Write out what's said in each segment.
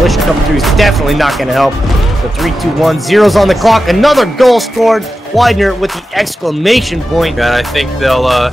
Militia coming through is definitely not going to help. The 3-2-1, zeros on the clock. Another goal scored. Widener with the exclamation point. And I think they'll uh,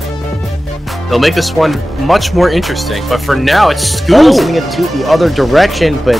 they'll make this one much more interesting. But for now, it's Scoot. Swing it to the other direction, but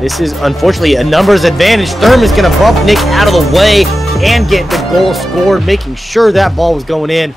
this is unfortunately a numbers advantage. Thurm is going to bump Nick out of the way and get the goal scored, making sure that ball was going in.